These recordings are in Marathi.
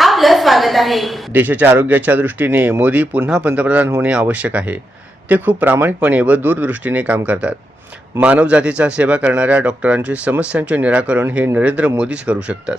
आपलं स्वागत आहे. देशाच्या आरोग्याच्या दृष्टीने मोदी पुन्हा पंतप्रधान होणे आवश्यक आहे. ते खूप प्रामाणिकपणे व दूरदृष्टीने काम करतात. मानवजातीचा सेवा करणाऱ्या डॉक्टरांची समस्यांचे निराकरण हे नरेंद्र मोदीच करू शकतात.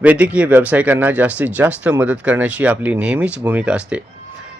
वैद्यकीय व्यावसायिकांना जास्तीत जास्त मदत करण्याची आपली नेहमीच भूमिका असते.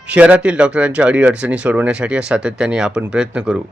शहरातील डॉक्टरांच्या अडीअडचणी सोडवण्यासाठी सातत्याने आपण प्रयत्न करू.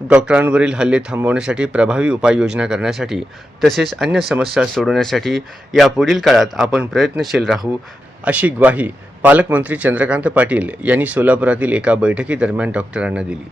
डॉक्टरांवरील हल्ले थांबवण्यासाठी प्रभावी उपाययोजना करण्यासाठी तसेच अन्य समस्या सोडवण्यासाठी यापुढील काळात आपण प्रयत्नशील राहू अशी ग्वाही पालकमंत्री चंद्रकांत पाटील यांनी सोलापुरातील एका बैठकीदरम्यान डॉक्टरांना दिली.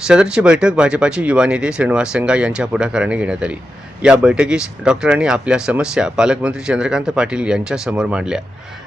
सदरची बैठक भाजपाचे युवा नेते श्रीनिवास संगा यांच्या पुढाकाराने घेण्यात आली. या बैठकीस डॉक्टरांनी आपल्या समस्या पालकमंत्री चंद्रकांत पाटील यांच्यासमोर मांडल्या.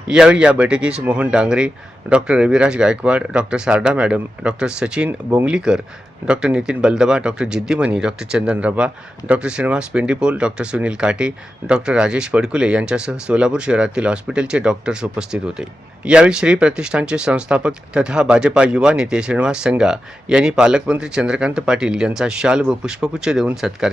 यावेळी या बैठकीस Mohan Dangre doctor Raviraj Gaikwad doctor Sarda madam doctor Sachin Bonglikar doctor Nitin Baldaba doctor Jiddimani doctor Chandan Raba doctor Shrinivas Pendipol doctor Sunil Kate doctor Rajesh पडकुले यांच्यासह सोलापूर शहरातील हॉस्पिटलचे डॉक्टर्स उपस्थित होते. यावेळी श्री प्रतिष्ठानचे संस्थापक तथा भाजपा युवा नेते श्रीनिवास संगा यांनी पालकमंत्री चंद्रकांत पाटील यांचा शाल व पुष्पगुच्छ देऊन सत्कार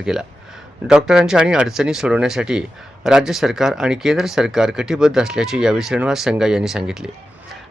केला. डॉक्टरांच्या आणि अडचणी सोडवण्यासाठी राज्य सरकार आणि केंद्र सरकार कटिबद्ध असल्याचे यावेळी श्रीनिवास संगा यांनी सांगितले.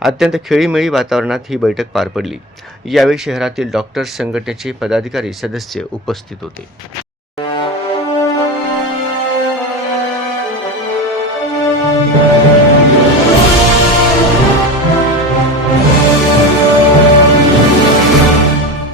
अत्यंत खेळीमेळी वातावरणात ही बैठक पार पडली. यावेळी शहरातील डॉक्टर्स संघटनेचे पदाधिकारी सदस्य उपस्थित होते.